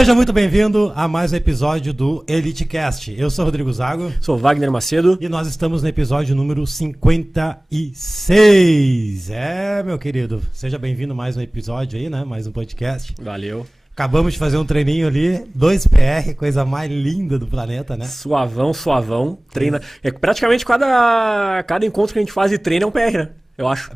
Seja muito bem-vindo a mais um episódio do EliteCast. Eu sou Rodrigo Zago. Sou Wagner Macedo. E nós estamos no episódio número 56. É, meu querido, seja bem-vindo mais um episódio aí, né? Mais um podcast. Valeu. Acabamos de fazer um treininho ali, 2 PR, coisa mais linda do planeta, né? Suavão, suavão. Treina. É praticamente cada, cada encontro que a gente faz de treino é um PR, né? Eu acho.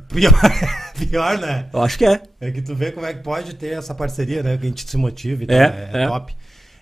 Pior, pior, né? Eu acho que é. É que tu vê como é que pode ter essa parceria, né? Que a gente se motive, é, é, é, é. top.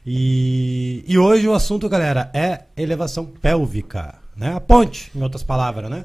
E, e hoje o assunto, galera, é elevação pélvica, né? A ponte, em outras palavras, né?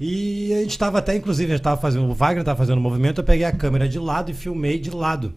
E a gente estava até, inclusive, a gente tava fazendo, o Wagner estava fazendo um movimento, eu peguei a câmera de lado e filmei de lado.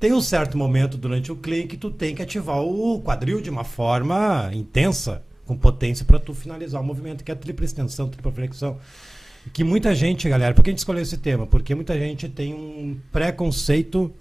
Tem um certo momento durante o clique que tu tem que ativar o quadril de uma forma intensa, com potência, para tu finalizar o movimento, que é a tripla extensão, tripla flexão. Que muita gente, galera, por que a gente escolheu esse tema? Porque muita gente tem um preconceito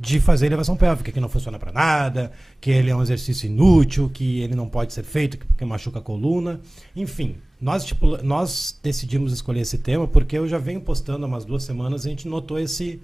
de fazer elevação pélvica, que não funciona para nada, que ele é um exercício inútil, que ele não pode ser feito porque machuca a coluna. Enfim, nós, tipo, nós decidimos escolher esse tema porque eu já venho postando há umas duas semanas e a gente notou esse,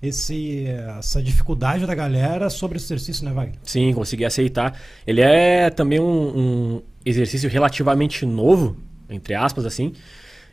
esse, essa dificuldade da galera sobre esse exercício, né, Wagner? Sim, consegui aceitar. Ele é também um, um exercício relativamente novo, entre aspas, assim,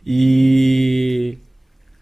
e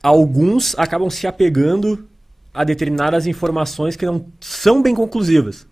alguns acabam se apegando a determinadas informações que não são bem conclusivas.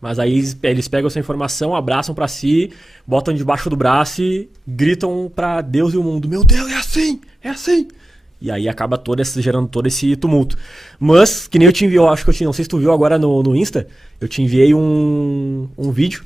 Mas aí eles pegam essa informação, abraçam para si, botam debaixo do braço e gritam para Deus e o mundo: Meu Deus, é assim, é assim. E aí acaba todo esse, gerando todo esse tumulto. Mas, que nem eu te enviei, eu acho que eu te, não sei se tu viu agora no, no Insta, eu te enviei um, um vídeo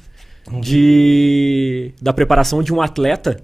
de da preparação de um atleta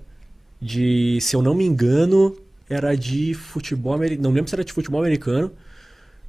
de, se eu não me engano, era de futebol americano, não lembro se era de futebol americano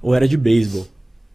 ou era de beisebol,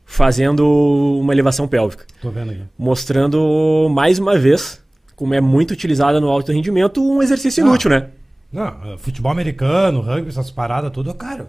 fazendo uma elevação pélvica, Tô vendo aqui. mostrando mais uma vez como é muito utilizada no alto rendimento um exercício Ah. inútil, né? Não, futebol americano, rugby, essas paradas tudo, cara.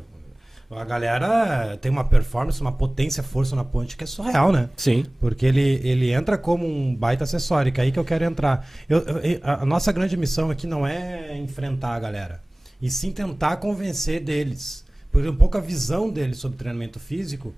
A galera tem uma performance, uma potência, força na ponte que é surreal, né? Sim. Porque ele, ele entra como um baita acessório, que é aí que eu quero entrar. Eu, eu- a nossa grande missão aqui não é enfrentar a galera, e sim tentar convencer deles. Porque um pouco a visão deles sobre treinamento físico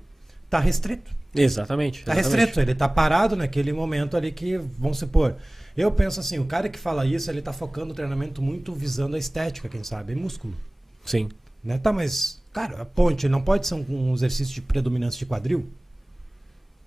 tá restrito. Exatamente. Tá exatamente. restrito, ele tá parado naquele momento ali que, vamos supor. Eu penso assim, o cara que fala isso, ele tá focando o treinamento muito visando a estética, quem sabe, músculo. Sim. Né? Tá, mas, cara, a ponte não pode ser um, um exercício de predominância de quadril?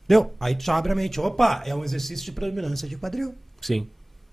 Deu? Aí tu abre a mente. Opa, é um exercício de predominância de quadril. Sim.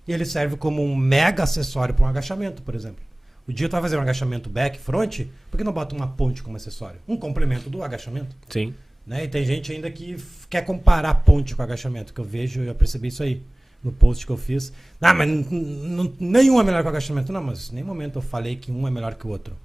E ele serve como um mega acessório para um agachamento, por exemplo. O dia tu vai fazer um agachamento back, front, por que não bota uma ponte como acessório? Um complemento do agachamento. Sim. Né? E tem gente ainda que quer comparar ponte com agachamento, que eu vejo, eu percebi isso aí no post que eu fiz. Ah, mas nenhum é melhor que o agachamento. Não, mas em nenhum momento eu falei que um é melhor que o outro.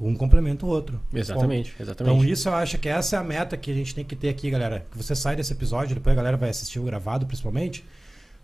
Um complementa o outro. Exatamente. Exatamente. Então isso eu acho que essa é a meta que a gente tem que ter aqui, galera. Que você sai desse episódio, depois a galera vai assistir o gravado, principalmente.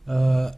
ah,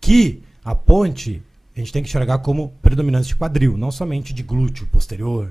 que a ponte a gente tem que enxergar como predominância de quadril, não somente de glúteo posterior.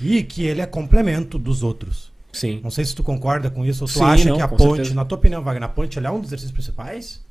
E que ele é complemento dos outros. Sim. Não sei se tu concorda com isso ou tu Sim, acha não, que a ponte, certeza. na tua opinião, Wagner, a ponte é um dos exercícios principais?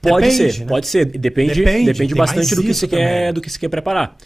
Pode Depende, ser, né? pode ser. Depende, Depende, depende, bastante do que, também. quer, do que se quer preparar.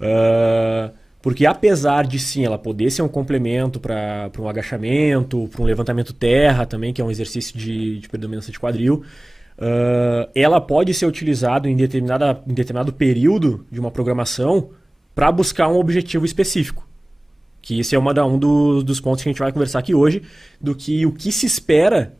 Ah, porque apesar de sim ela poder ser um complemento para um agachamento, para um levantamento terra também, que é um exercício de, de predominância de quadril, ah, ela pode ser utilizada em, determinada, em determinado período de uma programação para buscar um objetivo específico. Que esse é uma da, um dos, dos pontos que a gente vai conversar aqui hoje, do que o que se espera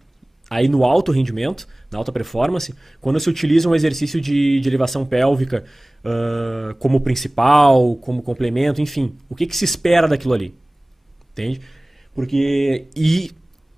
aí no alto rendimento, na alta performance, quando se utiliza um exercício de, de elevação pélvica ah, como principal, como complemento, enfim, o que, que se espera daquilo ali? Entende? Porque. E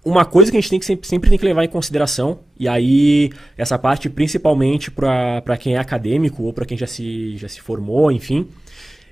uma coisa que a gente tem que sempre, sempre tem que levar em consideração, e aí essa parte principalmente para quem é acadêmico ou para quem já se, já se formou, enfim,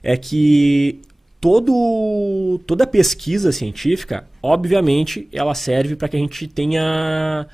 é que todo, toda pesquisa científica, obviamente, ela serve para que a gente tenha,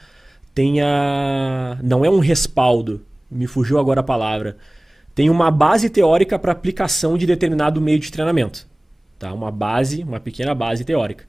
tenha. Não é um respaldo, me fugiu agora a palavra. Tem uma base teórica para aplicação de determinado meio de treinamento. Tá? Uma base, uma pequena base teórica.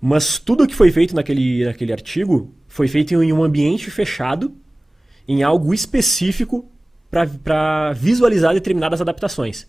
Mas tudo que foi feito naquele, naquele artigo foi feito em um ambiente fechado, em algo específico para visualizar determinadas adaptações.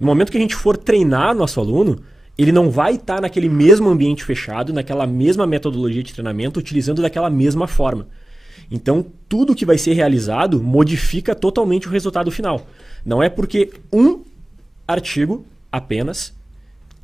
No momento que a gente for treinar nosso aluno, ele não vai estar naquele mesmo ambiente fechado, naquela mesma metodologia de treinamento, utilizando daquela mesma forma. Então, tudo que vai ser realizado modifica totalmente o resultado final. Não é porque um artigo apenas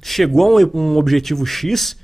chegou a um objetivo X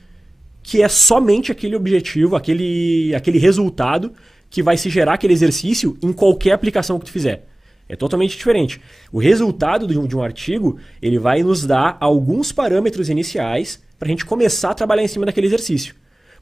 que é somente aquele objetivo, aquele, aquele resultado que vai se gerar aquele exercício em qualquer aplicação que tu fizer. É totalmente diferente. O resultado de um, de um artigo ele vai nos dar alguns parâmetros iniciais para a gente começar a trabalhar em cima daquele exercício.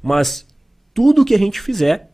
Mas tudo que a gente fizer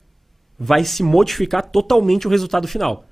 vai se modificar totalmente o resultado final.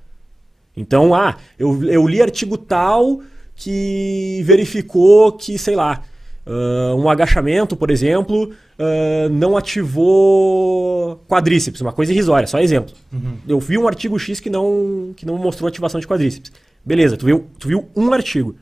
Então, ah, eu, eu li artigo tal que verificou que, sei lá, Uh, um agachamento, por exemplo, uh, não ativou quadríceps, uma coisa irrisória, só exemplo. Uhum. Eu vi um artigo X que não, que não mostrou ativação de quadríceps. Beleza, tu viu, tu viu um artigo.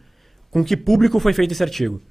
Com que público foi feito esse artigo?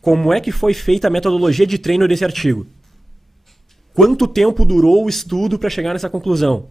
Como é que foi feita a metodologia de treino desse artigo? Quanto tempo durou o estudo para chegar nessa conclusão?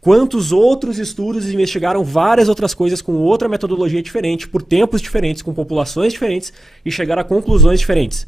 Quantos outros estudos investigaram várias outras coisas com outra metodologia diferente, por tempos diferentes, com populações diferentes e chegaram a conclusões diferentes?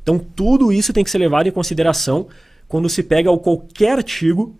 Então, tudo isso tem que ser levado em consideração quando se pega qualquer artigo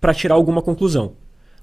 para tirar alguma conclusão.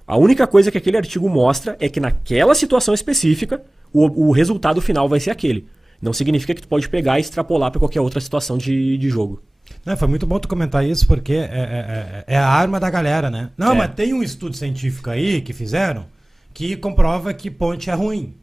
A única coisa que aquele artigo mostra é que naquela situação específica, o, o resultado final vai ser aquele. Não significa que tu pode pegar e extrapolar para qualquer outra situação de, de jogo. Não, foi muito bom tu comentar isso, porque é, é, é, é a arma da galera, né? Não, é. mas tem um estudo científico aí que fizeram que comprova que ponte é ruim.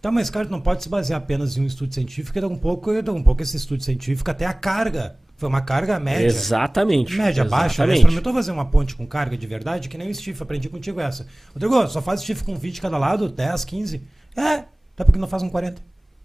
Então, mas, cara, não pode se basear apenas em um estudo científico, e um pouco, um pouco esse estudo científico até a carga. Foi uma carga média. Exatamente. Média exatamente. baixa. Né? Experimentou fazer uma ponte com carga de verdade, que nem o Stiff, aprendi contigo essa. Rodrigo, só faz Stiff com 20 cada lado, 10, 15. É, até porque não faz um 40.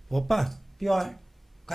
Opa, pior.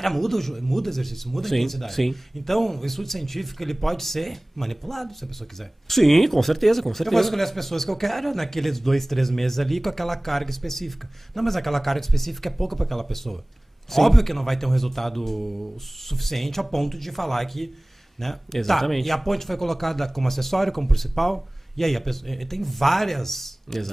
Cara muda o, muda o exercício, muda a sim, intensidade. Sim. Então, o estudo científico ele pode ser manipulado, se a pessoa quiser. Sim, com certeza, com certeza. Eu vou escolher as pessoas que eu quero naqueles dois, três meses ali com aquela carga específica. Não, mas aquela carga específica é pouca para aquela pessoa. Sim. Óbvio que não vai ter um resultado suficiente ao ponto de falar que. Né? Exatamente. Tá, e a ponte foi colocada como acessório, como principal. E aí, a pessoa, eh, tem várias Exatamente.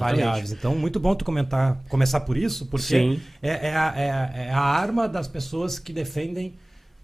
variáveis. Então, muito bom tu comentar, começar por isso, porque é, é, a, é, é, a, arma das pessoas que defendem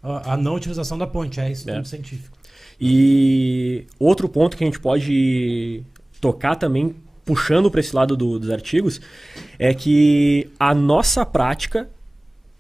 a, a não utilização da ponte, é isso é. científico. E outro ponto que a gente pode tocar também, puxando para esse lado do, dos artigos, é que a nossa prática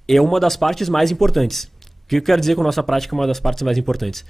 é uma das partes mais importantes. O que eu quero dizer com a nossa prática é uma das partes mais importantes?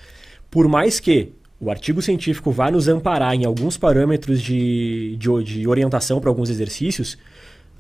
Por mais que o artigo científico vai nos amparar em alguns parâmetros de, de, de orientação para alguns exercícios,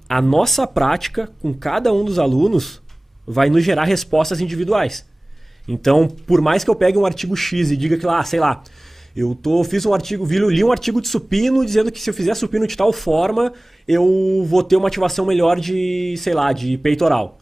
a nossa prática com cada um dos alunos vai nos gerar respostas individuais. Então, por mais que eu pegue um artigo X e diga que lá, sei lá, eu tô, fiz um artigo, li um artigo de supino dizendo que se eu fizer supino de tal forma, eu vou ter uma ativação melhor de, sei lá, de peitoral.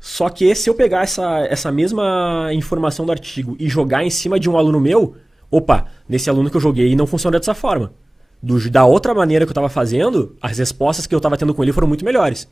Só que se eu pegar essa, essa mesma informação do artigo e jogar em cima de um aluno meu, opa, nesse aluno que eu joguei não funciona dessa forma. Do, da outra maneira que eu estava fazendo, as respostas que eu estava tendo com ele foram muito melhores.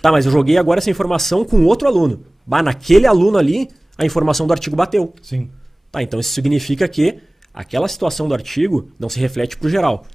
Tá, mas eu joguei agora essa informação com outro aluno. Bah, naquele aluno ali, a informação do artigo bateu. Sim. Tá, então isso significa que aquela situação do artigo não se reflete para o geral.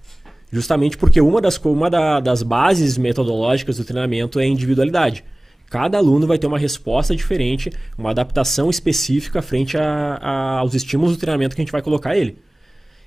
Justamente porque uma, das, uma da, das bases metodológicas do treinamento é a individualidade. Cada aluno vai ter uma resposta diferente, uma adaptação específica frente a, a, aos estímulos do treinamento que a gente vai colocar ele.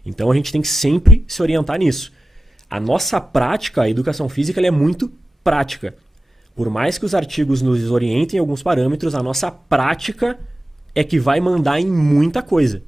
Então a gente tem que sempre se orientar nisso. A nossa prática, a educação física, é muito prática. Por mais que os artigos nos orientem em alguns parâmetros, a nossa prática é que vai mandar em muita coisa.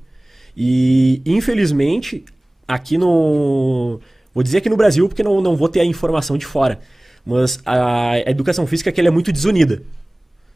E, infelizmente, aqui no. Vou dizer aqui no Brasil, porque não, não vou ter a informação de fora. Mas a, a educação física aqui é muito desunida.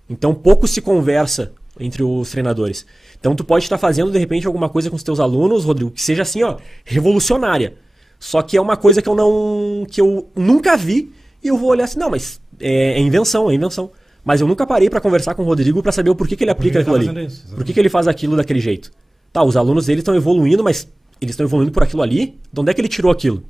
Então pouco se conversa entre os treinadores. Então tu pode estar fazendo de repente alguma coisa com os teus alunos, Rodrigo, que seja assim, ó, revolucionária. Só que é uma coisa que eu não que eu nunca vi e eu vou olhar assim, não, mas é, é invenção, é invenção. Mas eu nunca parei para conversar com o Rodrigo para saber o porquê que ele aplica aquilo ali. Isso, por que, que ele faz aquilo daquele jeito? Tá, os alunos dele estão evoluindo, mas eles estão evoluindo por aquilo ali? De onde é que ele tirou aquilo?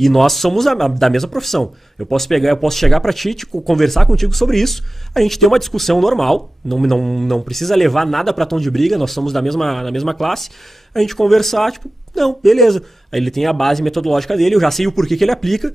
E nós somos a, da mesma profissão. Eu posso pegar, eu posso chegar para ti, tipo, conversar contigo sobre isso. A gente tem uma discussão normal, não, não, não precisa levar nada para tom de briga, nós somos da mesma, da mesma classe. A gente conversar, tipo, não, beleza. Aí ele tem a base metodológica dele, eu já sei o porquê que ele aplica.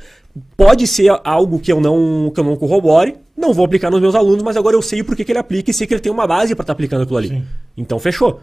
Pode ser algo que eu não, que eu não corrobore, Não vou aplicar nos meus alunos, mas agora eu sei por que, que ele aplica e sei que ele tem uma base para estar tá aplicando aquilo ali. Sim. Então fechou.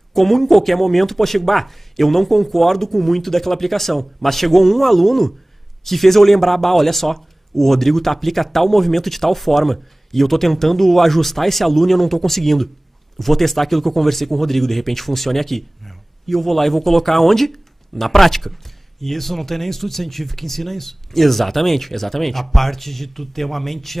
Como em qualquer momento pode chegar, bah, eu não concordo com muito daquela aplicação, mas chegou um aluno que fez eu lembrar, bah, olha só, o Rodrigo tá, aplica tal movimento de tal forma e eu estou tentando ajustar esse aluno e eu não estou conseguindo. Vou testar aquilo que eu conversei com o Rodrigo, de repente funcione aqui. É. E eu vou lá e vou colocar onde? Na prática. E isso não tem nem estudo científico que ensina isso. Exatamente, exatamente. A parte de tu ter uma mente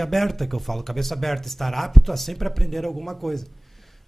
aberta, que eu falo, cabeça aberta, estar apto a sempre aprender alguma coisa.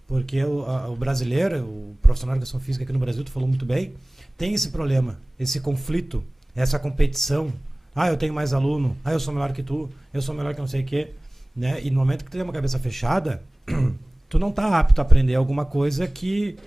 Porque o, a, o brasileiro, o profissional de educação física aqui no Brasil, tu falou muito bem, tem esse problema, esse conflito, essa competição. Ah, eu tenho mais aluno. Ah, eu sou melhor que tu. Eu sou melhor que não sei o quê. Né? E no momento que tu tem uma cabeça fechada, tu não está apto a aprender alguma coisa que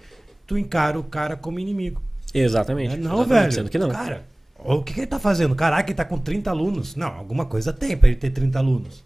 tu encara o cara como inimigo. Exatamente. Não, exatamente, velho. Sendo que não. Cara, o que, que ele tá fazendo? Caraca, ele tá com 30 alunos. Não, alguma coisa tem para ele ter 30 alunos.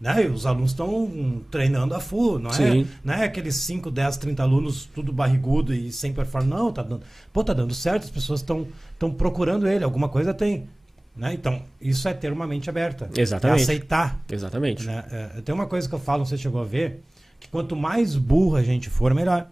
Né? E os alunos estão treinando a full, não é? Não é aqueles 5, 10, 30 alunos tudo barrigudo e sem performance. Não, tá dando. Pô, tá dando certo, as pessoas estão procurando ele, alguma coisa tem. Né? Então, isso é ter uma mente aberta. Exatamente. É aceitar. Exatamente. Né? É, tem uma coisa que eu falo, não sei se chegou a ver, que quanto mais burro a gente for, melhor.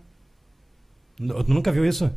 Tu nunca viu isso?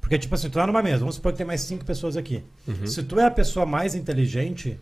Porque, tipo assim, tu tá numa mesa, vamos supor que tem mais cinco pessoas aqui. Uhum. Se tu é a pessoa mais inteligente,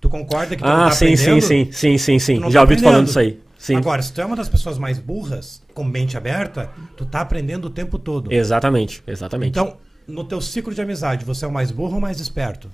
tu concorda que tu ah, tá sim, aprendendo? sim, sim, sim, sim, sim. Já tá ouvi tu falando isso aí. Sim. Agora, se tu é uma das pessoas mais burras, com mente aberta, tu tá aprendendo o tempo todo. Exatamente, exatamente. Então, no teu ciclo de amizade, você é o mais burro ou mais esperto?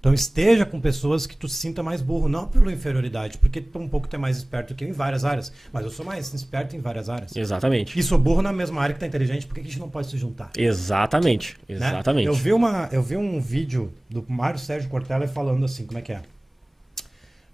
Então esteja com pessoas que tu se sinta mais burro, não pela inferioridade, porque tu um pouco tu é mais esperto que eu em várias áreas, mas eu sou mais esperto em várias áreas. Exatamente. E sou burro na mesma área que tá inteligente, por que a gente não pode se juntar? Exatamente, né? exatamente. Né? Eu, vi uma, eu vi um vídeo do Mário Sérgio Cortella falando assim, como é que é?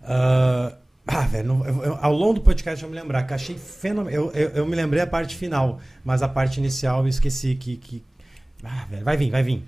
Uh, ah, velho, eu, eu, ao longo do podcast eu me lembrar, que achei fenomenal. Eu, eu, eu, me lembrei a parte final, mas a parte inicial eu esqueci que. que... Ah, velho, vai vir, vai vir.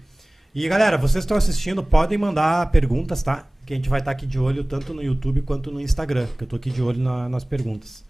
E galera, vocês estão assistindo, podem mandar perguntas, tá? Que a gente vai estar aqui de olho tanto no YouTube quanto no Instagram, que eu estou aqui de olho na, nas perguntas.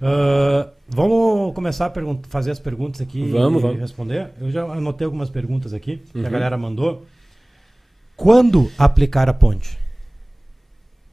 Uh, vamos começar a fazer as perguntas aqui vamos, e vamos. responder. Eu já anotei algumas perguntas aqui uhum. que a uhum. galera mandou. Quando aplicar a ponte?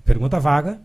Pergunta vaga.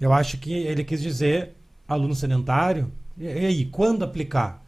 Eu acho que ele quis dizer aluno sedentário. E, e aí, quando aplicar?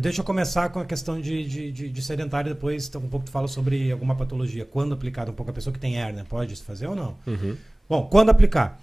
Deixa eu começar com a questão de, de, de, de sedentário, depois um pouco tu fala sobre alguma patologia. Quando aplicar? Um pouco a pessoa que tem hérnia, pode fazer ou não? Uhum. Bom, quando aplicar?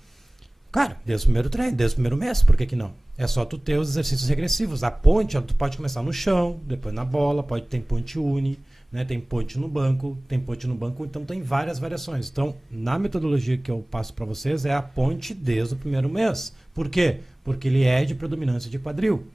Cara, desde o primeiro treino, desde o primeiro mês, por que, que não? É só tu ter os exercícios regressivos. A ponte, tu pode começar no chão, depois na bola, pode ter ponte uni, né? tem ponte no banco, tem ponte no banco, então tem várias variações. Então, na metodologia que eu passo para vocês, é a ponte desde o primeiro mês. Por quê? Porque ele é de predominância de quadril.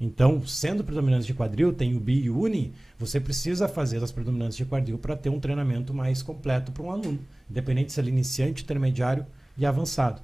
Então, sendo predominante de quadril, tem o bi e o uni, você precisa fazer as predominantes de quadril para ter um treinamento mais completo para um aluno, independente se ele é iniciante, intermediário e avançado.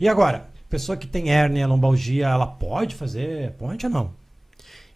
E agora, pessoa que tem hérnia, lombalgia, ela pode fazer ponte ou não?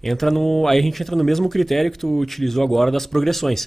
Entra no, aí a gente entra no mesmo critério que tu utilizou agora das progressões.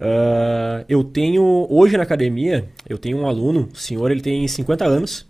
Uh, eu tenho, hoje na academia, eu tenho um aluno, o senhor ele tem 50 anos,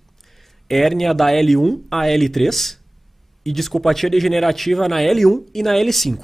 hérnia da L1 a L3, e discopatia degenerativa na L1 e na L5.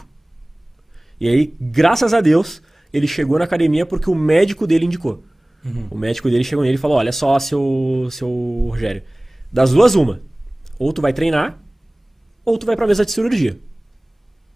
E aí, graças a Deus, ele chegou na academia porque o médico dele indicou. Uhum. O médico dele chegou nele e falou: Olha só, seu, seu Rogério, das duas, uma. Ou tu vai treinar, ou tu vai pra mesa de cirurgia.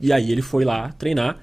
E aí ele foi lá treinar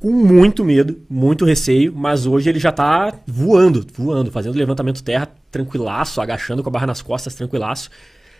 com muito medo, muito receio, mas hoje ele já tá voando, voando, fazendo levantamento terra tranquilaço, agachando com a barra nas costas tranquilaço.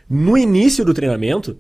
No início do treinamento,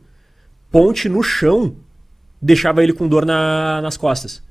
ponte no chão deixava ele com dor na, nas costas.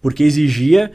Porque exigia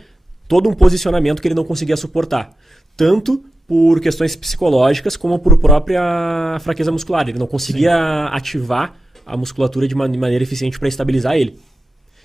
todo um posicionamento que ele não conseguia suportar. Tanto por questões psicológicas como por própria fraqueza muscular. Ele não conseguia Sim. ativar a musculatura de, man de maneira eficiente para estabilizar ele.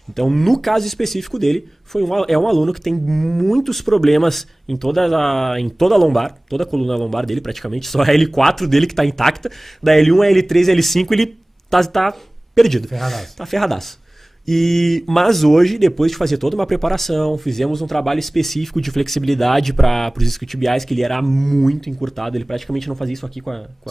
Então, no caso específico dele, foi um, é um aluno que tem muitos problemas em toda a, em toda a lombar, toda a coluna lombar dele praticamente, só a L4 dele que está intacta, da L1 a L3 L5 ele está tá perdido. Ferradaço. Tá ferradaço. E, mas hoje, depois de fazer toda uma preparação, fizemos um trabalho específico de flexibilidade para os isquiotibiais, que ele era muito encurtado, ele praticamente não fazia isso aqui com, a, com,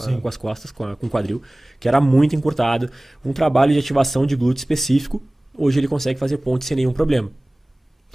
a, com as costas, com, a, com o quadril, que era muito encurtado. Um trabalho de ativação de glúteo específico, hoje ele consegue fazer ponte sem nenhum problema.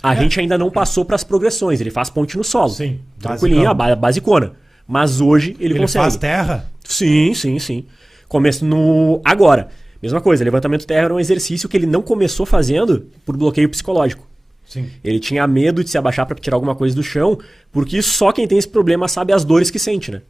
A é. gente ainda não passou para as progressões, ele faz ponte no solo. Sim. Tranquilinha, basicona. Mas hoje ele, ele consegue. Ele faz terra? Sim, sim, sim. Começo no. Agora. Mesma coisa, levantamento terra era um exercício que ele não começou fazendo por bloqueio psicológico. Sim. Ele tinha medo de se abaixar para tirar alguma coisa do chão, porque só quem tem esse problema sabe as dores que sente, né?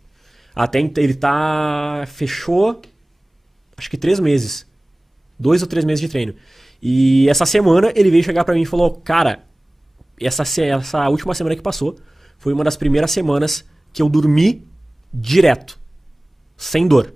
Até ele tá. Fechou. Acho que três meses. Dois ou três meses de treino. E essa semana ele veio chegar para mim e falou: Cara, essa, essa última semana que passou foi uma das primeiras semanas que eu dormi direto. Sem dor.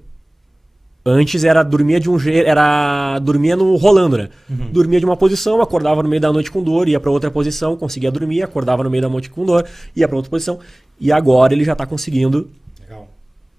Antes era dormia de um jeito, era dormia no rolando, né? Dormia de uma posição, acordava no meio da noite com dor, ia para outra posição, conseguia dormir, acordava no meio da noite com dor, ia para outra posição. E agora ele já tá conseguindo Legal.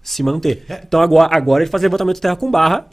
se manter. É. Então agora, agora ele faz levantamento terra com barra,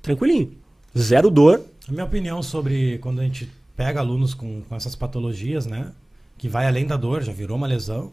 tranquilinho. Zero dor. A minha opinião sobre quando a gente pega alunos com, com essas patologias, né? Que vai além da dor, já virou uma lesão.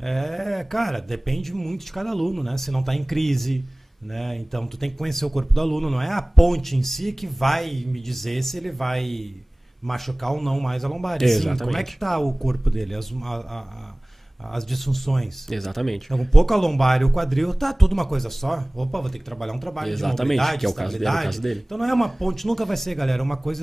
É, cara, depende muito de cada aluno, né? Se não tá em crise, né? Então tu tem que conhecer o corpo do aluno, não é a ponte em si que vai me dizer se ele vai machucar ou não mais a lombar. Sim, como é que tá o corpo dele, as, a- a- as disfunções. Exatamente. Um pouco a lombar e o quadril, tá tudo uma coisa só. Opa, vou ter que trabalhar um trabalho Exatamente, de que é o caso dele, é o caso dele. Então não é uma ponte, nunca vai ser, galera, uma coisa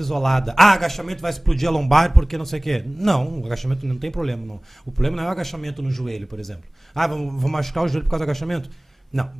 isolada. Ah, agachamento vai explodir a lombar porque não sei o quê. Não, o agachamento não tem problema. Não. O problema não é o agachamento no joelho, por exemplo. Ah, vou, vou machucar o joelho por causa do agachamento? Não.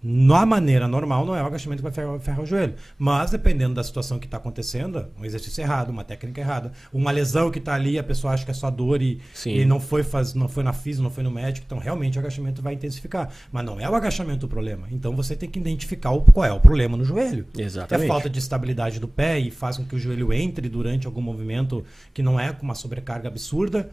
Na maneira normal, não é o agachamento que vai ferrar, ferrar o joelho. Mas, dependendo da situação que está acontecendo, um exercício errado, uma técnica errada, uma lesão que está ali, a pessoa acha que é só dor e, e não foi faz, não foi na física, não foi no médico, então realmente o agachamento vai intensificar. Mas não é o agachamento o problema. Então você tem que identificar o, qual é o problema no joelho. Exatamente. É falta de estabilidade do pé e faz com que o joelho entre durante algum movimento que não é com uma sobrecarga absurda,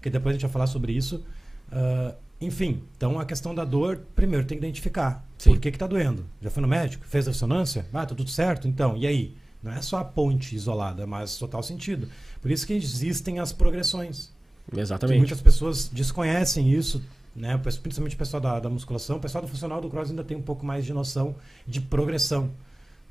que depois a gente vai falar sobre isso. Ah, enfim, então a questão da dor, primeiro tem que identificar. Sim. Por que que tá doendo? Já foi no médico? Fez a ressonância? Ah, tá tudo certo? Então, e aí? Não é só a ponte isolada, mas total sentido. Por isso que existem as progressões. Que Exatamente. muitas pessoas desconhecem isso, né? Principalmente o pessoal da, da musculação. O pessoal do funcional do cross ainda tem um pouco mais de noção de progressão.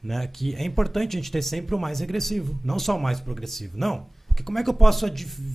Né? Que é importante a gente ter sempre o mais regressivo, não só o mais progressivo. Não. Porque como é que eu posso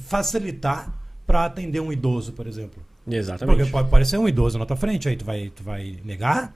facilitar para atender um idoso, por exemplo? Exatamente. Porque pode parecer um idoso na tua frente, aí tu vai, tu vai negar,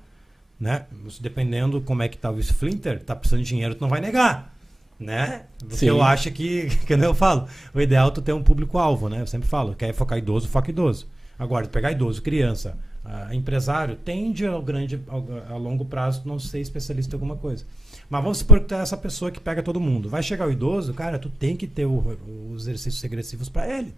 né? Dependendo como é que tá o Splinter, tá precisando de dinheiro, tu não vai negar, né? Porque Sim. eu acho que, que eu falo, o ideal é tu ter um público-alvo, né? Eu sempre falo, quer focar idoso, foca idoso. Agora, pegar idoso, criança, ah, empresário, tende ao grande, ao, a longo prazo tu não ser especialista em alguma coisa. Mas vamos supor que tu é essa pessoa que pega todo mundo. Vai chegar o idoso, cara, tu tem que ter o- os exercícios regressivos para ele.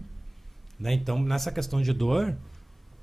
Né? Então, nessa questão de dor,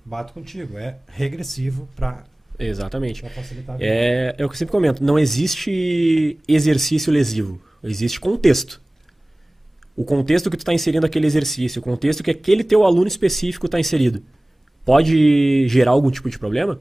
bato contigo. É regressivo para Exatamente. facilitar a vida. É, é o que eu sempre comento. Não existe exercício lesivo. Existe contexto. O contexto que tu está inserindo aquele exercício, o contexto que aquele teu aluno específico está inserido, pode gerar algum tipo de problema?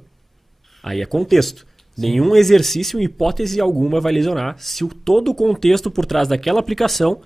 Aí é contexto. Nenhum exercício, em hipótese alguma, vai lesionar se o, todo o contexto por trás daquela aplicação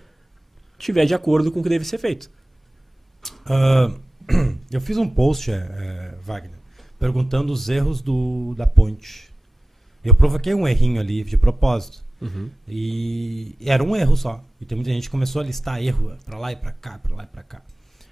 tiver de acordo com o que deve ser feito. Ah, eu fiz um post, é, é, Wagner, perguntando os erros do, da ponte. Eu provoquei um errinho ali de propósito. Uhum. E era um erro só. E tem muita gente que começou a listar erro pra lá e pra cá, pra lá e pra cá.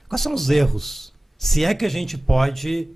Quais são os erros? Se é que a gente pode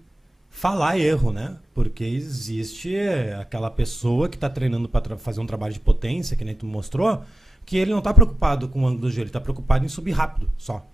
falar erro, né? Porque existe é, aquela pessoa que está treinando para fazer um trabalho de potência, que nem tu mostrou, que ele não está preocupado com o ângulo do gelo, ele está preocupado em subir rápido só.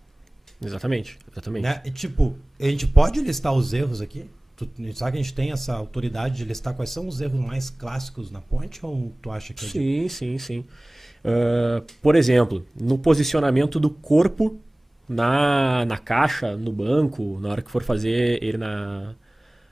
Exatamente. Exatamente. Né? E tipo, a gente pode listar os erros aqui? Tu, sabe que a gente tem essa autoridade de listar quais são os erros mais clássicos na ponte? Ou tu acha que é Sim, sim, sim. Ah, por exemplo, no posicionamento do corpo na, na caixa, no banco, na hora que for fazer ele na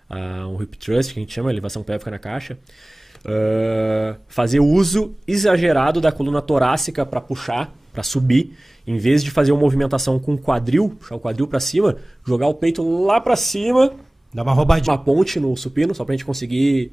a, um hip thrust, que a gente chama, elevação pélvica na caixa, ah, fazer uso exagerado da coluna torácica para puxar, para subir, em vez de fazer uma movimentação com o quadril, puxar o quadril para cima, jogar o peito lá para cima, Dá uma roubadinha. uma ponte no supino, só para a gente conseguir,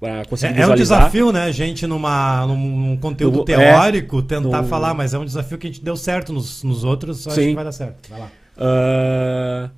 É, é um desafio, né, gente, numa, num, conteúdo No- teórico, tentar no- falar, mas é um desafio que a gente deu certo nos, nos outros, só acho Sim. que vai dar certo. Vai lá. Ah,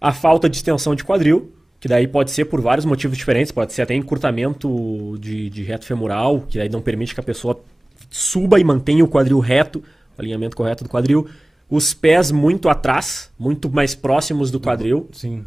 a falta de extensão de quadril, que daí pode ser por vários motivos diferentes, pode ser até encurtamento de, de reto femoral, que daí não permite que a pessoa suba e mantenha o quadril reto, o alinhamento correto do quadril. Os pés muito atrás, muito mais próximos do quadril. Sim.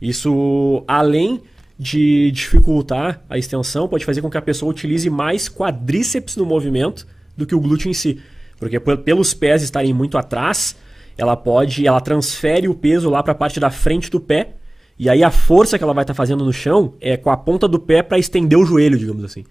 Isso além de dificultar a extensão, pode fazer com que a pessoa utilize mais quadríceps no movimento do que o glúteo em si. Porque pelos pés estarem muito atrás, ela pode, ela transfere o peso lá para a parte da frente do pé, e aí a força que ela vai estar tá fazendo no chão é com a ponta do pé para estender o joelho, digamos assim.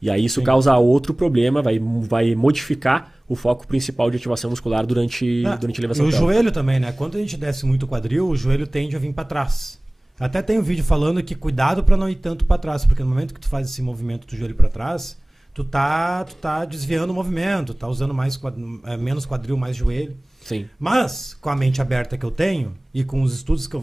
E aí isso Sim. causa outro problema, vai, vai modificar o foco principal de ativação muscular durante, ah, durante a elevação. E o joelho também, né? Quando a gente desce muito o quadril, o joelho tende a vir para trás. Até tem um vídeo falando que cuidado para não ir tanto para trás, porque no momento que tu faz esse movimento do joelho para trás, tu tá, tu tá desviando o movimento, tá usando mais é, menos quadril, mais joelho. Sim. Mas, com a mente aberta que eu tenho e com os estudos que eu,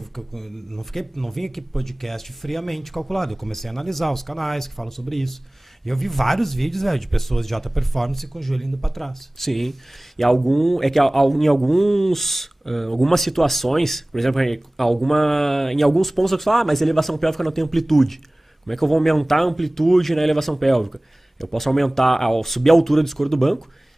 que eu não fiquei, não vim aqui podcast friamente calculado. Eu comecei a analisar os canais que falam sobre isso. E eu vi vários vídeos, velho, de pessoas de alta performance com o joelho indo para trás. Sim. E algum é que em alguns uh, algumas situações, por exemplo, alguma em alguns pontos você fala, ah, mas a elevação pélvica não tem amplitude. Como é que eu vou aumentar a amplitude na elevação pélvica? Eu posso aumentar, ao subir a altura do escuro do banco,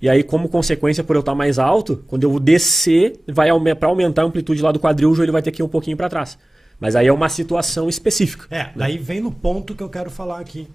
e aí, como consequência, por eu estar mais alto, quando eu descer, vai para aumentar a amplitude lá do quadril, o joelho vai ter que ir um pouquinho para trás. Mas aí é uma situação específica. É, né? daí vem no ponto que eu quero falar aqui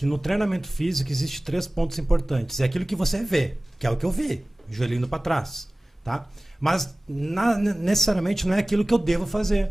que no treinamento físico existe três pontos importantes. É aquilo que você vê, que é o que eu vi, joelho para trás, tá? Mas na, necessariamente não é aquilo que eu devo fazer,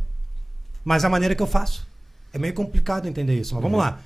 mas a maneira que eu faço. É meio complicado entender isso, mas vamos uhum. lá.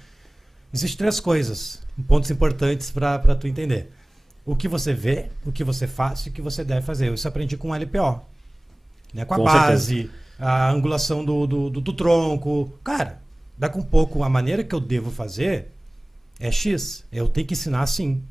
Existem três coisas, pontos importantes para tu entender. O que você vê, o que você faz e o que você deve fazer. Eu isso aprendi com o LPO. Né? Com a com base, certeza. a angulação do, do, do, do tronco. Cara, daqui um pouco a maneira que eu devo fazer é X. Eu tenho que ensinar sim.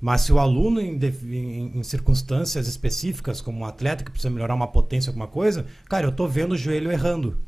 Mas se o aluno, em, em, em, circunstâncias específicas, como um atleta que precisa melhorar uma potência, alguma coisa, cara, eu estou vendo o joelho errando.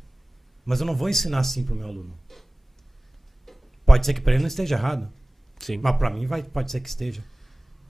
Mas eu não vou ensinar assim para o meu aluno. Pode ser que para ele não esteja errado. Sim. Mas para mim vai, pode ser que esteja.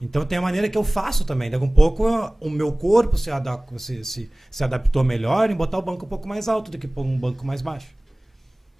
Então tem a maneira que eu faço também. Daqui um pouco o meu corpo se, se, se, se adaptou melhor em botar o banco um pouco mais alto do que pôr um banco mais baixo.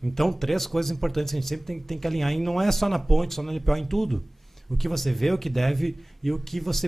Então, três coisas importantes que a gente sempre tem, tem que alinhar. E não é só na ponte, só na LPO, em tudo. O que você vê, o que deve e o que você,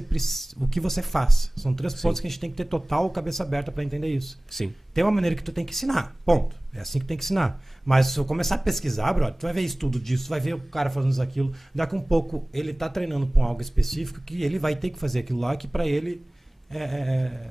o que você faz. São três Sim. pontos que a gente tem que ter total cabeça aberta para entender isso. Sim. Tem uma maneira que tu tem que ensinar. Ponto. É assim que tem que ensinar. Mas se eu começar a pesquisar, brother, tu vai ver estudo disso, vai ver o cara fazendo isso aquilo. Daqui um pouco ele tá treinando com algo específico que ele vai ter que fazer aquilo lá que para ele é, é, é,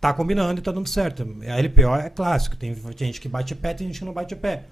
tá combinando e tá dando certo. A LPO é clássico. Tem, tem gente que bate pé, tem gente que não bate pé.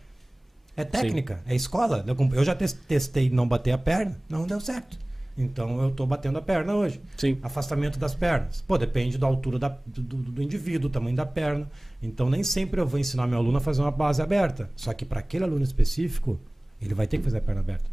É técnica, Sim. é escola. Eu já testei não bater a perna, não deu certo. Então eu estou batendo a perna hoje. Sim. Afastamento das pernas. Pô, depende da altura da, do, do, indivíduo, do tamanho da perna. Então nem sempre eu vou ensinar meu aluno a fazer uma base aberta. Só que para aquele aluno específico, ele vai ter que fazer a perna aberta.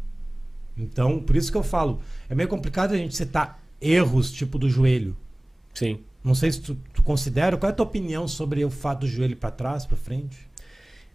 Então, por isso que eu falo, é meio complicado a gente citar erros tipo do joelho. Sim. Não sei se tu, tu considera, qual é a tua opinião sobre o fato do joelho para trás, para frente?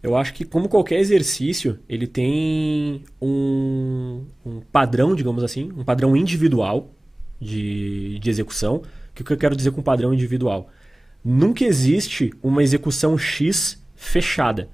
Eu acho que, como qualquer exercício, ele tem um, um padrão, digamos assim, um padrão individual de, de execução. O que eu quero dizer com padrão individual? Nunca existe uma execução X fechada,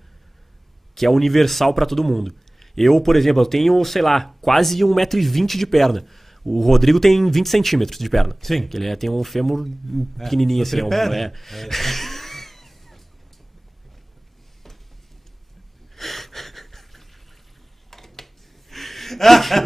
que é universal para todo mundo. Eu, por exemplo, eu tenho, sei lá, quase 1,20m de perna. O Rodrigo tem 20 centímetros de perna. Sim. Que ele é, tem um fêmur é, pequenininho assim. É um, é.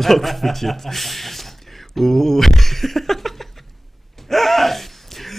Louco fudido. O...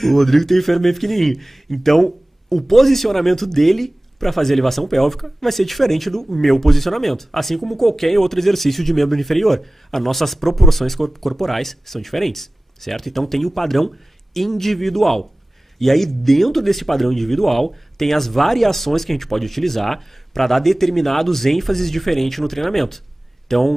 o Rodrigo tem o ferro bem pequenininho. Então, o posicionamento dele para fazer elevação pélvica vai ser diferente do meu posicionamento, assim como qualquer outro exercício de membro inferior. As nossas proporções corporais são diferentes, certo? Então tem o padrão individual. E aí dentro desse padrão individual tem as variações que a gente pode utilizar para dar determinados ênfases diferentes no treinamento. Então,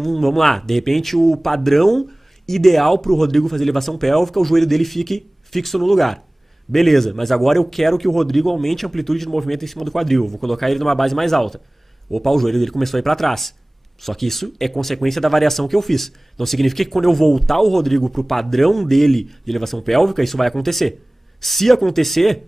vamos lá. De repente, o padrão ideal para o Rodrigo fazer elevação pélvica, o joelho dele fique fixo no lugar. Beleza, mas agora eu quero que o Rodrigo aumente a amplitude do movimento em cima do quadril. Vou colocar ele numa base mais alta. Opa, o joelho dele começou a ir para trás. Só que isso é consequência da variação que eu fiz. Então significa que quando eu voltar o Rodrigo para o padrão dele de elevação pélvica, isso vai acontecer. Se acontecer,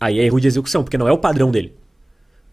aí é erro de execução, porque não é o padrão dele.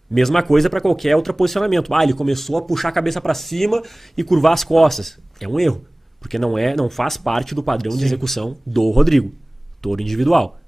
Mesma coisa para qualquer outro posicionamento. Ah, ele começou a puxar a cabeça para cima e curvar as costas. É um erro, porque não é, não faz parte do padrão Sim. de execução do Rodrigo, todo individual.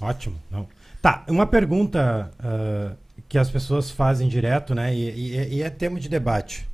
Ótimo. Não. Tá, uma pergunta uh, que as pessoas fazem direto, né? E, e- e é tema de debate.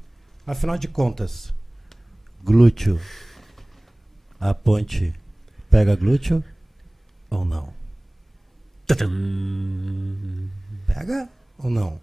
Afinal de contas, glúteo. A ponte pega glúteo ou não? Tadam. Pega ou não?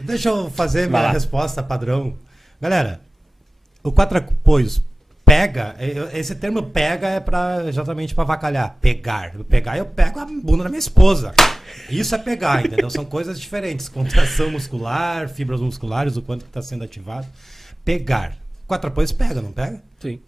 Deixa eu fazer Vai minha lá. resposta padrão. Galera, o quatro apoios pega, é- esse termo pega é para exatamente para avacalhar, pegar. Pegar eu pego a bunda da minha esposa. Isso é pegar, entendeu? São coisas diferentes, contração muscular, fibras musculares, o quanto que está sendo ativado. Pegar. Quatro apoios pega, não pega? Sim.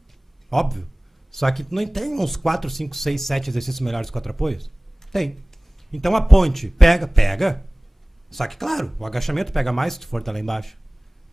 Óbvio. Só que não tem uns 4, 5, 6, 7 exercícios melhores quatro apoios? Tem. Então a ponte, pega, pega. Só que, claro, o agachamento pega mais se tu for estar lá embaixo.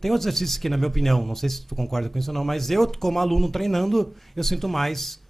Tem outros exercícios que, na minha opinião, não sei se tu concorda com isso ou não, mas eu, como aluno treinando, eu sinto mais,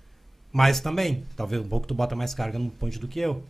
mais também. Talvez um pouco tu bota mais carga no ponte do que eu.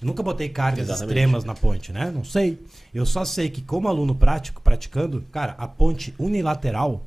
Eu nunca botei cargas Exatamente. extremas na ponte, né? Não sei. Eu só sei que, como aluno prático, praticando, cara, a ponte unilateral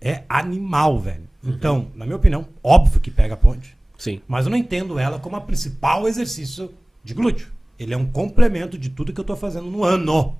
é animal, velho. Então, na minha opinião, óbvio que pega a ponte. Sim. Mas eu não entendo ela como a principal exercício de glúteo. Ele é um complemento de tudo que eu tô fazendo no ano.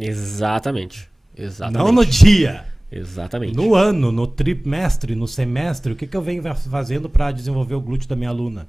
Exatamente. Exatamente. Não no dia. Exatamente. No ano, no trimestre, no semestre. O que, que eu venho fazendo para desenvolver o glúteo da minha aluna?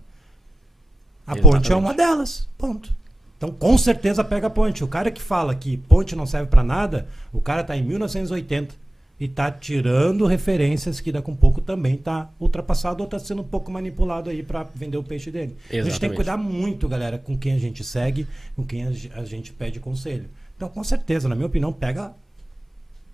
A ponte é Exatamente. uma delas. Ponto. Então, com certeza pega a ponte. O cara que fala que ponte não serve para nada, o cara tá em 1980 e tá tirando referências que daqui a um pouco também tá ultrapassado ou tá sendo um pouco manipulado aí para vender o peixe dele. A gente tem que Exatamente. cuidar muito, galera, com quem a gente segue, com quem a ge- a gente pede conselho. Então, com certeza, na minha opinião, pega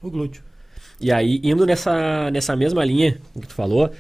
o glúteo. E aí, indo nessa, nessa mesma linha que tu falou,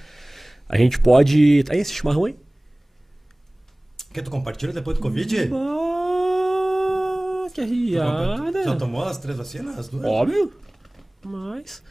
a gente pode. Aí, esse chimarrão aí? Quer tu compartilha depois do Covid? Ah, que arriada. Já tomou as três vacinas? As duas? Óbvio. Mas.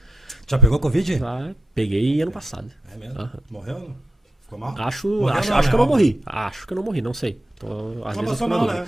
Já pegou Covid? Ah, peguei ano passado. É mesmo? Aham. Morreu? Não? Ficou mal? Acho, Morreu acho, não, acho né? que eu não morri. Acho que eu não morri, não sei. Tô, às Não vezes passou mal, né?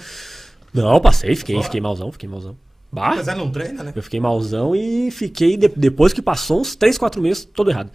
Não, passei, fiquei, fiquei malzão, fiquei malzão. Bah, Mas é não treina, né? eu fiquei malzão e fiquei, de- depois que passou uns 3, 4 meses, todo errado.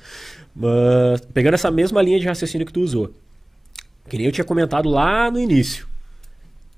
Mas, pegando essa mesma linha de raciocínio que tu usou, que nem eu tinha comentado lá no início.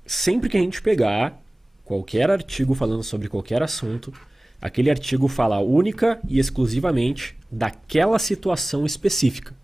Sempre que a gente pegar qualquer artigo falando sobre qualquer assunto, aquele artigo fala única e exclusivamente daquela situação específica.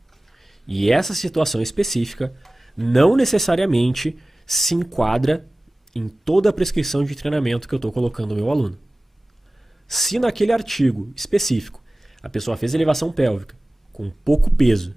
E essa situação específica não necessariamente se enquadra em toda a prescrição de treinamento que eu estou colocando no meu aluno. Se naquele artigo específico a pessoa fez elevação pélvica com pouco peso,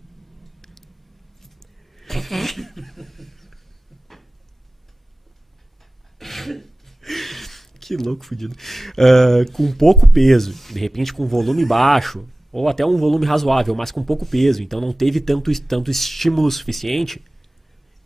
que louco fudido, Ah, com pouco peso, de repente com volume baixo, ou até um volume razoável, mas com pouco peso, então não teve tanto, tanto estímulo suficiente,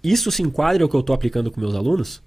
isso se enquadra ao que eu estou aplicando com meus alunos?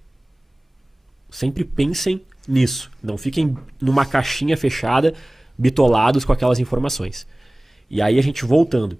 Sempre pensem nisso. Não fiquem numa caixinha fechada, bitolados com aquelas informações. E aí a gente voltando.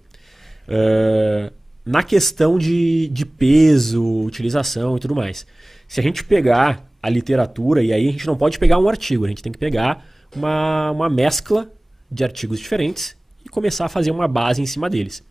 Ah, na questão de, de peso, utilização e tudo mais. Se a gente pegar a literatura, e aí a gente não pode pegar um artigo, a gente tem que pegar uma, uma mescla de artigos diferentes e começar a fazer uma base em cima deles.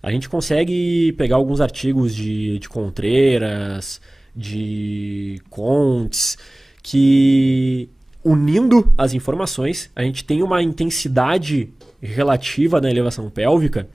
A gente consegue pegar alguns artigos de, de Contreras, de Contes, que unindo as informações, a gente tem uma intensidade relativa na elevação pélvica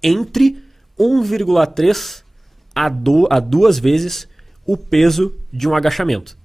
entre 1,3 a, do, a duas vezes o peso de um agachamento.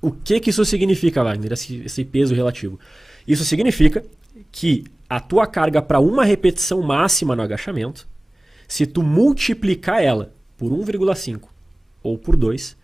O que, que isso significa, Wagner, esse, esse peso relativo? Isso significa que a tua carga para uma repetição máxima no agachamento, se tu multiplicar ela por 1,5 ou por 2,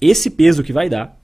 esse peso que vai dar,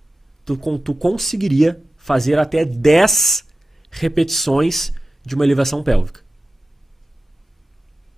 tu, tu conseguiria fazer até 10 repetições de uma elevação pélvica.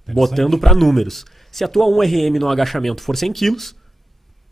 Botando para números. Se a tua 1RM no agachamento for 100 quilos,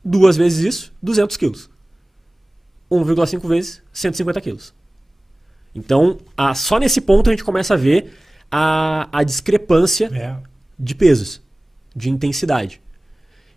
duas vezes isso, 200 quilos. 1,5 vezes 150 quilos. Então, a- só nesse ponto a gente começa a ver a, a discrepância É. de pesos, de intensidade.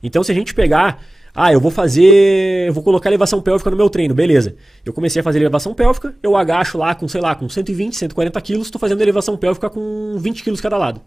Então, se a gente pegar, ah, eu vou fazer, eu vou colocar elevação pélvica no meu treino, beleza. Eu comecei a fazer elevação pélvica, eu agacho lá com, sei lá, com 120, 140 quilos, estou fazendo elevação pélvica com 20 quilos cada lado.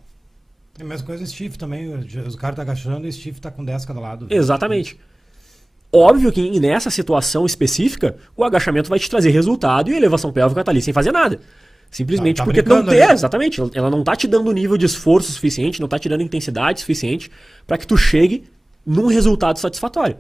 É a mesma coisa o stiff também. O cara tá agachando e o stiff tá com 10 cada lado. Exatamente. Óbvio que nessa situação específica, o agachamento vai te trazer resultado e a elevação pélvica tá ali sem fazer nada. Simplesmente Tá- tá porque não tem, ali. exatamente, ela não tá te dando nível de esforço suficiente, não tá te dando intensidade suficiente para que tu chegue num resultado satisfatório.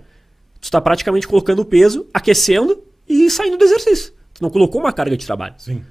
Tu tá praticamente colocando o peso, aquecendo e saindo do exercício. Tu não colocou uma carga de trabalho. Sim.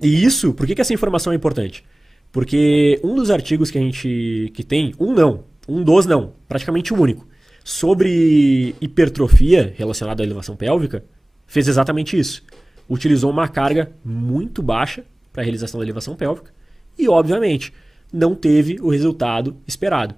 E isso, por que, que essa informação é importante? Porque um dos artigos que a gente que tem, um não, um dos não, praticamente o único, sobre hipertrofia relacionada à elevação pélvica, fez exatamente isso. Utilizou uma carga muito baixa para a realização da elevação pélvica e, obviamente, não teve o resultado esperado.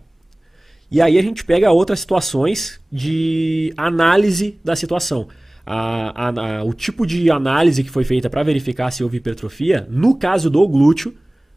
E aí a gente pega outras situações de análise da situação. A- a- a- o tipo de análise que foi feita para verificar se houve hipertrofia, no caso do glúteo,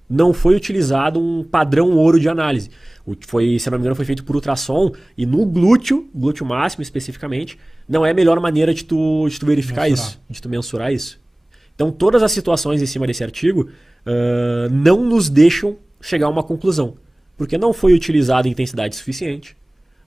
não foi utilizado um padrão ouro de análise. O que foi, se não me engano, foi feito por ultrassom e no glúteo, glúteo máximo especificamente, não é a melhor maneira de tu, de tu verificar Mensurar. isso, de tu mensurar isso. Então todas as situações em cima desse artigo ah, não nos deixam chegar a uma conclusão. Porque não foi utilizada intensidade suficiente,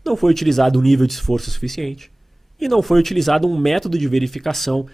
não foi utilizado um nível de esforço suficiente e não foi utilizado um método de verificação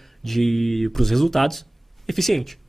para os resultados eficiente.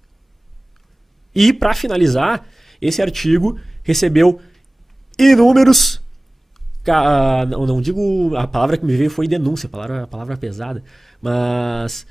E para finalizar, esse artigo recebeu inúmeros. ah, Não, não digo. A palavra que me veio foi denúncia, a palavra, a palavra pesada. Mas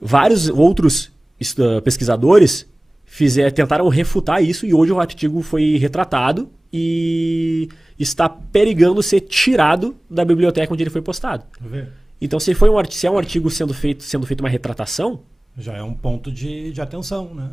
vários outros ah, pesquisadores fizer, tentaram refutar isso e hoje o artigo foi retratado e está perigando ser tirado da biblioteca onde ele foi postado. Ver. Então, se, foi um, se é um artigo sendo feito, sendo feito uma retratação, Já é um ponto de, de atenção, né?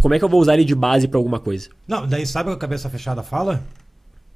Como é que eu vou usar ele de base para alguma coisa? Não, daí sabe o que a cabeça fechada fala?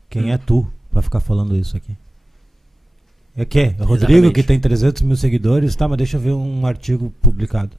Quem é tu pra ficar falando isso aqui? É que? É Rodrigo, Exatamente. que tem 300 mil seguidores, tá, mas deixa eu ver um artigo publicado.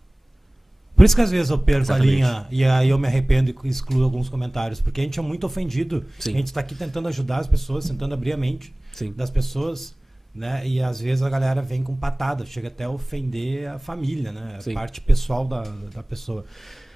Por isso que às vezes eu perco Exatamente. a linha e aí eu me arrependo e excluo alguns comentários, porque a gente é muito ofendido. Sim. A gente está aqui tentando ajudar as pessoas, tentando abrir a mente Sim. das pessoas, né? E às vezes a galera vem com patada, chega até a ofender a família, né? A Sim. parte pessoal da, da pessoa.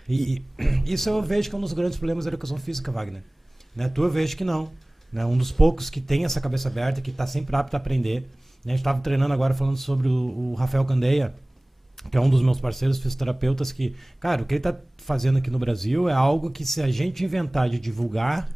E, e isso eu vejo que é um dos grandes problemas da educação física, Wagner. Né? Tu eu vejo que não. Né? Um dos poucos que tem essa cabeça aberta, que está sempre apto a aprender. Né? A gente estava treinando agora falando sobre o, o Rafael Candeia, que é um dos meus parceiros fisioterapeutas, que, cara, o que ele está fazendo aqui no Brasil é algo que se a gente inventar de divulgar,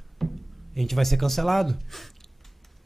a gente vai ser cancelado.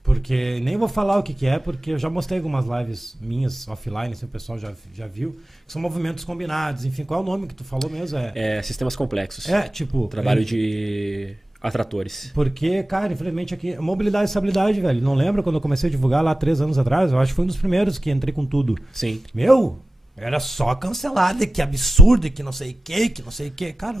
Porque nem vou falar o que, que é, porque eu já mostrei algumas lives minhas offline, se o pessoal já, já viu, que são movimentos combinados. Enfim, qual é o nome que tu falou mesmo? É, É, sistemas complexos. é tipo. Trabalho é- de atratores. Porque, cara, infelizmente aqui, mobilidade e estabilidade, velho. Não lembra quando eu comecei a divulgar lá três anos atrás? Eu acho que foi um dos primeiros que entrei com tudo. Sim. Meu, era só cancelado, e que absurdo, e que não sei o que, que não sei o que. Cara,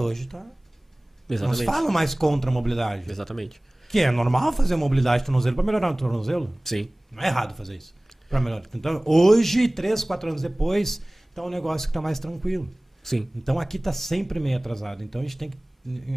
hoje tá. Não se Exatamente. fala mais contra a mobilidade. Exatamente. Que é normal fazer mobilidade de tornozelo pra melhorar o tornozelo. Sim. Não é errado fazer isso. Pra melhorar. Então, hoje, três, quatro anos depois, tá um negócio que tá mais tranquilo. Sim. Então aqui tá sempre meio atrasado. Então a gente tem que.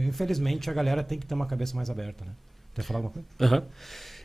Infelizmente, a galera tem que ter uma cabeça mais aberta, né? Quer falar alguma coisa? Aham.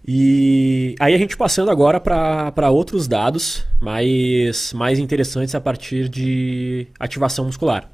E aí a gente passando agora para outros dados mais, mais interessantes a partir de ativação muscular.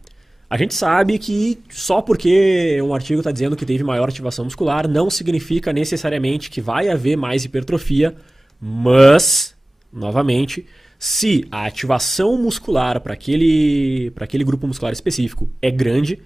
A gente sabe que só porque um artigo está dizendo que teve maior ativação muscular não significa necessariamente que vai haver mais hipertrofia, mas, novamente, se a ativação muscular para aquele, aquele grupo muscular específico é grande,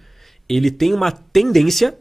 ele tem uma tendência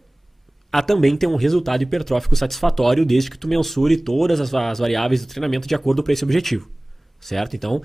a também ter um resultado hipertrófico satisfatório desde que tu mensure todas as, as variáveis do treinamento de acordo com esse objetivo. Certo? Então,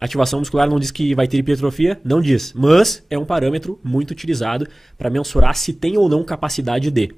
ativação muscular não diz que vai ter hipertrofia, não diz, mas é um parâmetro muito utilizado para mensurar se tem ou não capacidade de.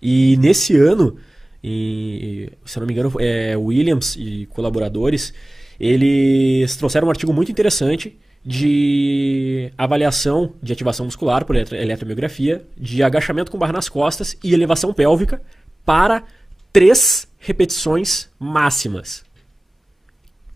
E nesse ano, e, se não me engano, é, Williams e colaboradores, eles trouxeram um artigo muito interessante de avaliação de ativação muscular por eletro- eletromiografia, de agachamento com barra nas costas e elevação pélvica para três repetições máximas.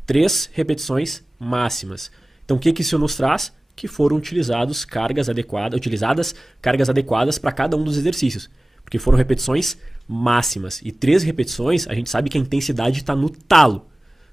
Três repetições máximas. Então o que, que isso nos traz? Que foram utilizados cargas adequadas, utilizadas cargas adequadas para cada um dos exercícios. Porque foram repetições máximas. E três repetições, a gente sabe que a intensidade está no talo.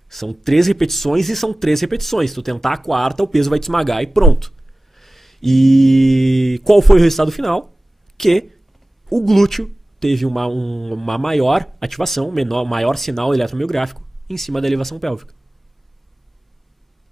São três repetições e são três repetições. Se tu tentar a quarta, o peso vai te esmagar e pronto. E qual foi o resultado final? Que o glúteo teve uma, um- uma maior ativação, menor, maior sinal eletromiográfico em cima da elevação pélvica.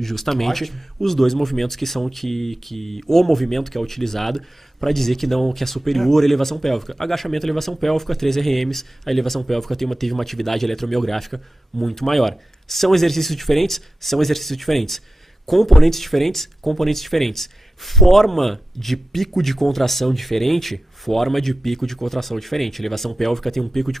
Justamente Ótimo. os dois movimentos que são que, que o movimento que é utilizado para dizer que não que é superior à elevação pélvica. Agachamento, elevação pélvica, 3 RMs. A elevação pélvica tem uma, teve uma atividade eletromiográfica muito maior. São exercícios diferentes? São exercícios diferentes. Componentes diferentes? Componentes diferentes. Forma de pico de contração diferente? Forma de pico de contração diferente. Elevação pélvica tem um pico de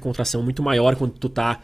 contração muito maior quando tu tá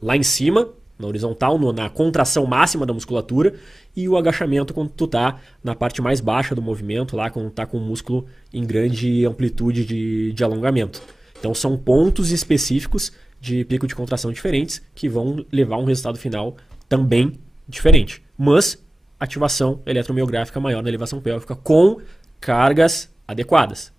lá em cima, na horizontal, no- na contração máxima da musculatura, e o agachamento quando tu tá na parte mais baixa do movimento, lá quando tá com o músculo em grande amplitude de, de alongamento. Então são pontos específicos de pico de contração diferentes que vão levar um resultado final também diferente. Mas ativação eletromiográfica maior na elevação pélvica com cargas adequadas.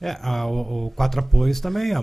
É, a- o, o quatro apoios também, é,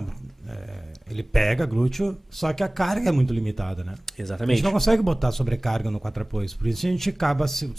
ele pega glúteo, só que a carga é muito limitada, né? A Exatamente. gente não consegue botar sobrecarga no quatro apoios, por isso a gente acaba se-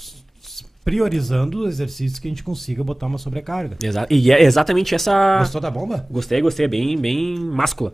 priorizando exercícios que a gente consiga botar uma sobrecarga. Exa- e é exatamente essa. Gostou da bomba? Gostei, gostei. É bem, bem máscula.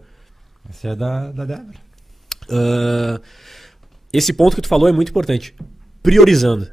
Essa é da, da Débora. Ah, esse ponto que tu falou é muito importante. Priorizando.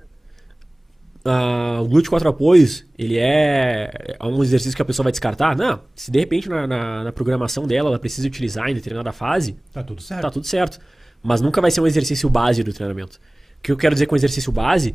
Ah, o glúteo quatro apoios, ele é, é um exercício que a pessoa vai descartar? Não. Se de repente na, na- na programação dela ela precisa utilizar em determinada fase, Tá tudo certo. tá tudo certo. Mas nunca vai ser um exercício base do treinamento. O que eu quero dizer com exercício base?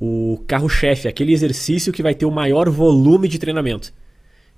O carro-chefe, aquele exercício que vai ter o maior volume de treinamento.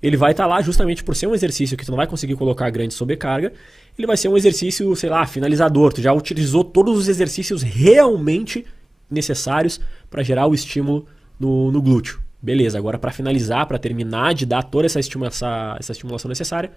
Ele vai estar lá justamente por ser um exercício que tu não vai conseguir colocar grande sobrecarga. Ele vai ser um exercício, sei lá, finalizador. Tu já utilizou todos os exercícios realmente necessários para gerar o estímulo no, no glúteo. Beleza, agora para finalizar, para terminar de dar toda essa, estima- essa- essa estimulação necessária,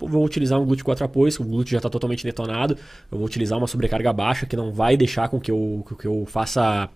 eu vou utilizar um glúteo quatro apoios, o glúteo já está totalmente detonado. Eu vou utilizar uma sobrecarga baixa que não vai deixar com que eu, que eu faça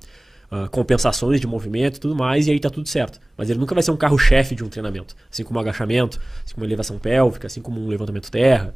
ah, compensações de movimento e tudo mais, e aí tá tudo certo. Mas ele nunca vai ser um carro-chefe de um treinamento. Assim como um agachamento, assim como uma elevação pélvica, assim como um levantamento terra.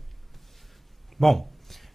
Bom,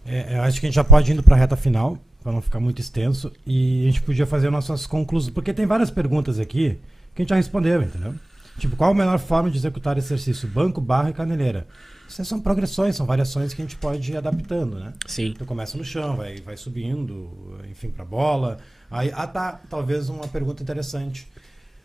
é, eu acho que a gente já pode ir para a reta final, para não ficar muito extenso, e a gente podia fazer nossas conclusões, porque tem várias perguntas aqui que a gente já respondeu, entendeu? Tipo, qual a melhor forma de executar exercício? Banco, barra e caneleira. Isso são progressões, são variações que a gente pode ir adaptando, né? Sim. Tu começa no chão, vai, vai subindo, enfim, para bola. Aí, ah tá, talvez uma pergunta interessante.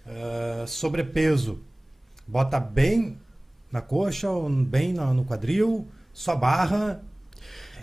Ah, sobrepeso, bota bem na coxa ou bem no quadril? Só barra?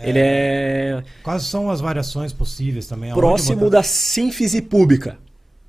Ele é Quais são as variações possíveis também? Aonde próximo botar- da sínfise pública.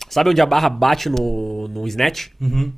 Sabe onde a barra bate no, no snatch? Uhum.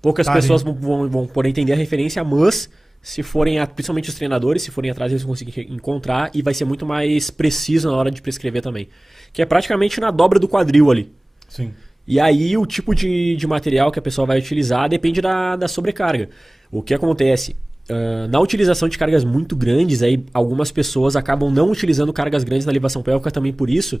Poucas Tá pessoas vão, vão, vão poder entender a referência, mas se forem, principalmente os treinadores, se forem atrás, eles vão conseguir encontrar e vai ser muito mais preciso na hora de prescrever também. Que é praticamente na dobra do quadril ali. Sim. E aí o tipo de, de material que a pessoa vai utilizar depende da, da sobrecarga. O que acontece? Ah, na utilização de cargas muito grandes, aí algumas pessoas acabam não utilizando cargas grandes na elevação pélvica também por isso.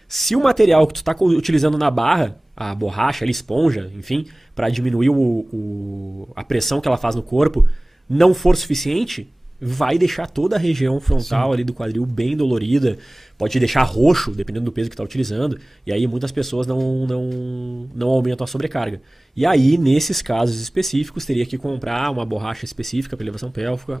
Se o material que tu está utilizando na barra, a borracha, a esponja, enfim, para diminuir o, o- a pressão que ela faz no corpo, não for suficiente, vai deixar toda a região frontal ali do quadril bem dolorida, pode deixar roxo, dependendo do peso que está utilizando, e aí muitas pessoas não, não, não aumentam a sobrecarga. E aí, nesses casos específicos, teria que comprar uma borracha específica para elevação pélvica,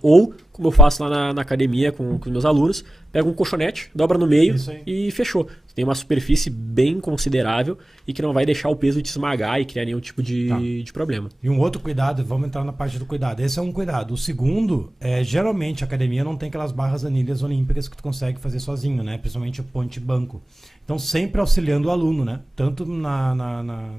ou, como eu faço lá na, na academia com, com meus alunos, pega um colchonete, dobra no meio e fechou. Tem uma superfície bem considerável e que não vai deixar o peso te esmagar e criar nenhum tipo de, Tá. de problema. E um outro cuidado, vamos entrar na parte do cuidado. Esse é um cuidado. O segundo é, geralmente a academia não tem aquelas barras anilhas olímpicas que tu consegue fazer sozinho, né? Principalmente o ponte banco. Então sempre auxiliando o aluno, né? Tanto na, na- na-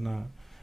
na-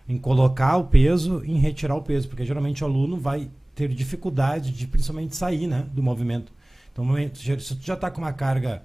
em colocar o peso em retirar o peso, porque geralmente o aluno vai ter dificuldade de principalmente sair, né? Do movimento. Então, se tu já está com uma carga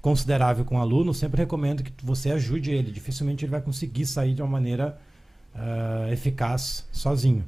considerável com o aluno, sempre recomendo que você ajude ele. Dificilmente ele vai conseguir sair de uma maneira ah, eficaz sozinho.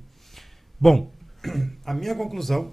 Bom, a minha conclusão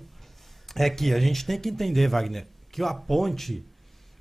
é que a gente tem que entender, Wagner, que a ponte.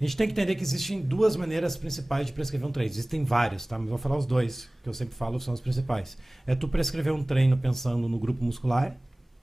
A gente tem que entender que existem duas maneiras principais de prescrever um treino. Existem várias, tá? Mas vou falar os dois, que eu sempre falo são os principais. É tu prescrever um treino pensando no grupo muscular.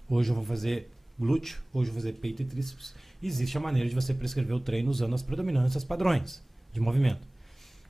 Hoje eu vou fazer glúteo, hoje eu vou fazer peito e tríceps. Existe a maneira de você prescrever o treino usando as predominâncias padrões de movimento.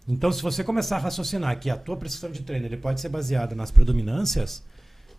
Então, se você começar a raciocinar que a tua prescrição de treino ele pode ser baseada nas predominâncias,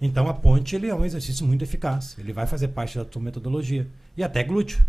então a ponte ele é um exercício muito eficaz. Ele vai fazer parte da tua metodologia. E até glúteo.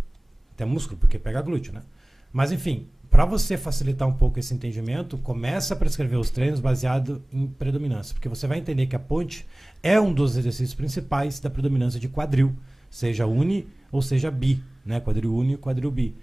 Até músculo, porque pega glúteo, né? Mas enfim, para você facilitar um pouco esse entendimento, começa a prescrever os treinos baseado em predominância, porque você vai entender que a ponte é um dos exercícios principais da predominância de quadril, seja uni ou seja bi, né? Quadril uni e quadril bi.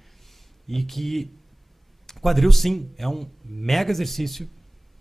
E que quadril sim é um mega exercício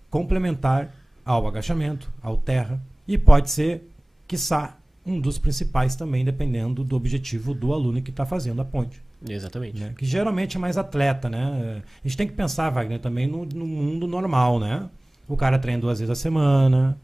complementar ao agachamento, ao terra e pode ser, quiçá, um dos principais também, dependendo do objetivo do aluno que está fazendo a ponte. Exatamente. Né? Que geralmente é mais atleta, né? A gente tem que pensar, Wagner, também no, no mundo normal, né? O cara treina duas vezes a semana,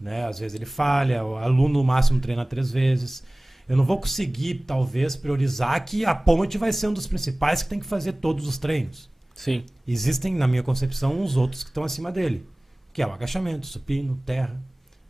né? Às vezes ele falha, o aluno no máximo treina três vezes. Eu não vou conseguir, talvez, priorizar que a ponte vai ser um dos principais que tem que fazer todos os treinos. Sim. Existem, na minha concepção, uns outros que estão acima dele, que é o agachamento, supino, terra.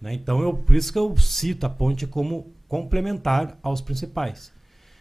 Né? Então, eu, por isso que eu cito a ponte como complementar aos principais.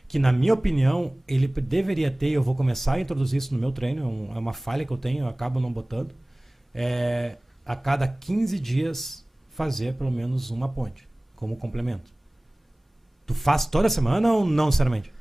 Que, na minha opinião, ele deveria ter, eu vou começar a introduzir isso no meu treino, é, um- é uma falha que eu tenho, eu acabo não botando, é, a cada 15 dias fazer pelo menos uma ponte, como complemento. Tu faz toda semana ou não necessariamente?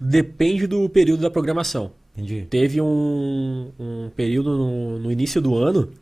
Depende do período da programação. Entendi. Teve um, um período no, no início do ano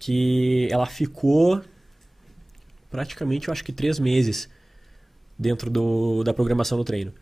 que ela ficou praticamente, eu acho que três meses dentro do, da programação do treino.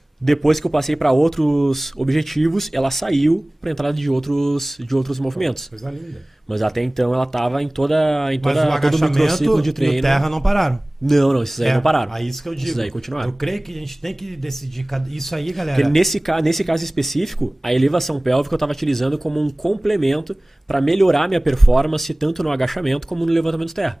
Depois que eu passei para outros objetivos, ela saiu para entrada de outros, de outros movimentos. Coisa linda. Mas até então ela estava em toda, em Mas toda o todo o microciclo de e o treino. terra não pararam. Não, não, esses aí É, não pararam. É isso que eu digo. Esses aí continuaram. Eu creio que a gente tem que decidir isso aí, galera. Porque nesse, nesse caso específico, a elevação pélvica eu estava utilizando como um complemento para melhorar minha performance tanto no agachamento como no levantamento de terra.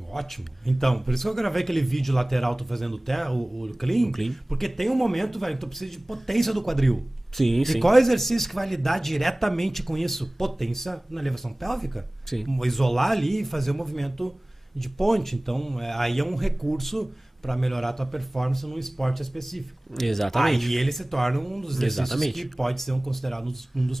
Ótimo. Então, por isso que eu gravei aquele vídeo lateral, tô fazendo terra, o, o clean, O clean. porque tem um momento, velho, que tu precisa de potência do quadril. Sim, E sim. qual é o exercício que vai lidar diretamente com isso? Potência na elevação pélvica. Sim. Isolar ali e fazer o movimento de ponte. Então, é, aí é um recurso para melhorar a tua performance num esporte específico. Exatamente. Aí ele se torna um dos exercícios Exatamente. que pode ser um considerado um dos, um dos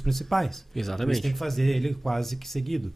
principais. Exatamente. tem que fazer ele quase que seguido.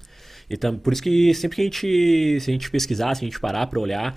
E tam- por isso que sempre que a gente, se a gente pesquisar, se a gente parar para olhar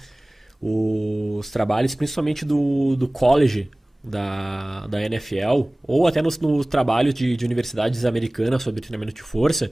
os trabalhos, principalmente do, do college da, da NFL, ou até nos, nos trabalhos de, de universidades americanas sobre treinamento de força,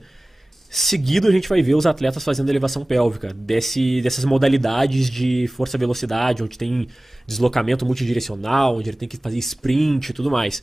seguido a gente vai ver os atletas fazendo elevação pélvica, desse, dessas modalidades de força-velocidade, onde tem deslocamento multidirecional, onde ele tem que fazer sprint e tudo mais.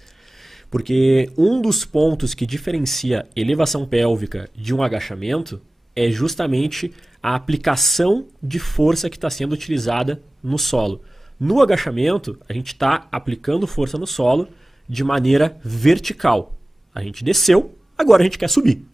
Porque um dos pontos que diferencia elevação pélvica de um agachamento é justamente a aplicação de força que está sendo utilizada no solo. No agachamento, a gente está aplicando força no solo de maneira vertical. A gente desceu, agora a gente quer subir.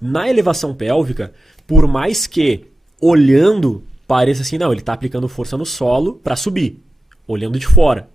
Na elevação pélvica, por mais que olhando pareça assim, não, ele está aplicando força no solo para subir, olhando de fora.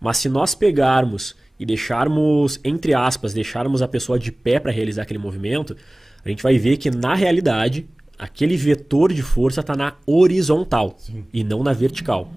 Mas se nós pegarmos e deixarmos, entre aspas, deixarmos a pessoa de pé para realizar aquele movimento, a gente vai ver que na realidade aquele vetor de força está na horizontal Sim. e não na vertical.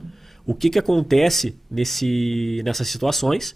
O que, que acontece nesse, nessas situações?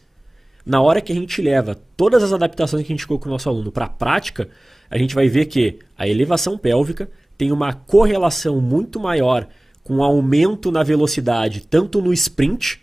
Na hora que a gente leva todas as adaptações que a gente colocou com o nosso aluno para a prática, a gente vai ver que a elevação pélvica tem uma correlação muito maior com o aumento na velocidade, tanto no sprint,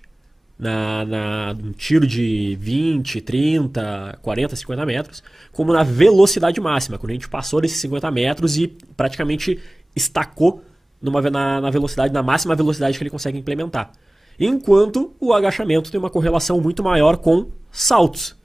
na, na, num tiro de 20, 30, 40, 50 metros, como na velocidade máxima, quando a gente passou desses 50 metros e praticamente estacou numa, na, na velocidade, na máxima velocidade que ele consegue implementar. Enquanto o agachamento tem uma correlação muito maior com saltos.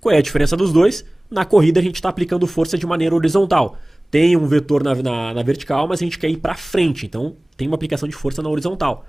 Qual é a diferença dos dois? Na corrida a gente está aplicando força de maneira horizontal. Tem um vetor na, na, na vertical, mas a gente quer ir para frente, então tem uma aplicação de força na horizontal.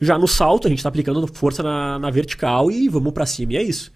Já no salto a gente está aplicando força na, na vertical e vamos para cima e é isso.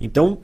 Então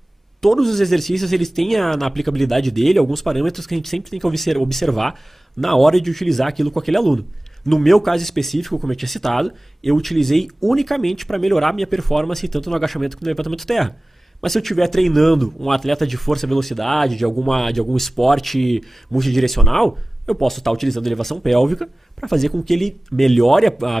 todos os exercícios eles têm a, na aplicabilidade dele alguns parâmetros que a gente sempre tem que obser- observar na hora de utilizar aquilo com aquele aluno. No meu caso específico, como eu tinha citado, eu utilizei unicamente para melhorar minha performance tanto no agachamento quanto no levantamento de terra. Mas se eu estiver treinando um atleta de força e velocidade, de, alguma, de algum esporte multidirecional, eu posso estar utilizando elevação pélvica para fazer com que ele melhore a a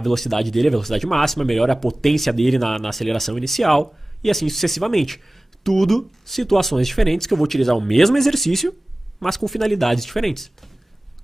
velocidade dele, a velocidade máxima, melhore a potência dele na, na aceleração inicial e assim sucessivamente. Tudo situações diferentes que eu vou utilizar o mesmo exercício, mas com finalidades diferentes.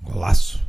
Golaço.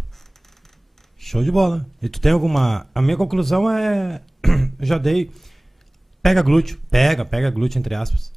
Show de bola. E tu tem alguma. A minha conclusão é. Eu já dei. Pega glúteo. Pega, pega glúteo, entre aspas.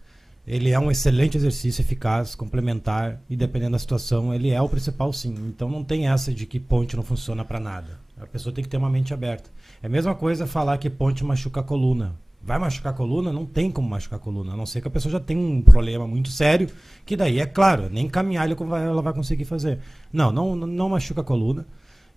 ele é um excelente exercício eficaz, complementar e dependendo da situação, ele é o principal sim. Então não tem essa de que ponte não funciona para nada. A pessoa tem que ter uma mente aberta. É a mesma coisa falar que ponte machuca a coluna. Vai machucar a coluna? Não tem como machucar a coluna, a não ser que a pessoa já tenha um problema muito sério, que daí é claro, nem caminhar ela vai conseguir fazer. Não, não, não machuca a coluna.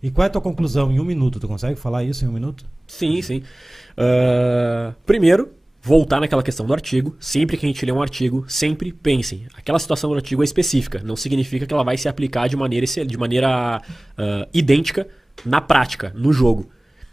E qual é a tua conclusão em um minuto? Tu consegue falar isso em um minuto? Sim, sim. Uh, primeiro, voltar naquela questão do artigo. Sempre que a gente lê um artigo, sempre pensem. Aquela situação do artigo é específica. Não significa que ela vai se aplicar de maneira, de maneira uh, idêntica na prática, no jogo.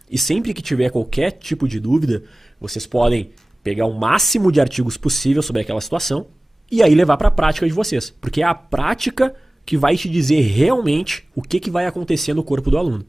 E sempre que tiver qualquer tipo de dúvida, vocês podem pegar o máximo de artigos possível sobre aquela situação e aí levar para a prática de vocês. Porque é a prática que vai te dizer realmente o que, que vai acontecer no corpo do aluno.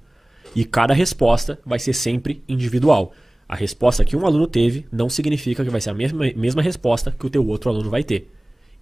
E cada resposta vai ser sempre individual. A resposta que um aluno teve não significa que vai ser a mesma, mesma resposta que o teu outro aluno vai ter.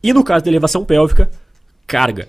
E no caso da elevação pélvica, carga.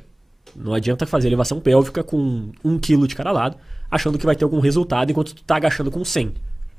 Não adianta fazer elevação pélvica com 1 kg de cada lado, achando que vai ter algum resultado enquanto tu está agachando com 100.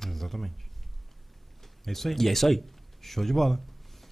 Exatamente. É isso aí. E é isso aí. Show de bola.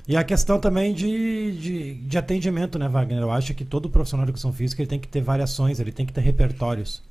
E a questão também de, de, de, atendimento, né, Wagner? Eu acho que todo profissional de educação física ele tem que ter variações, ele tem que ter repertórios.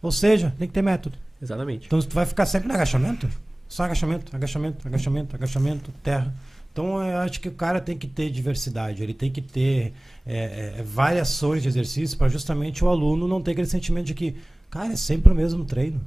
Ou seja, tem que ter método. Exatamente. Então, tu vai ficar sempre no agachamento, só agachamento, agachamento, agachamento, agachamento, terra. Então, eu acho que o cara tem que ter diversidade, ele tem que ter é, é, variações de exercício para justamente o aluno não ter aquele sentimento de que, cara, é sempre o mesmo treino,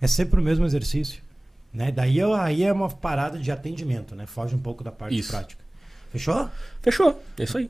é sempre o mesmo exercício. Né? Daí aí é uma parada de atendimento, né? Foge um pouco da parte isso. prática. Fechou? Fechou. É isso aí.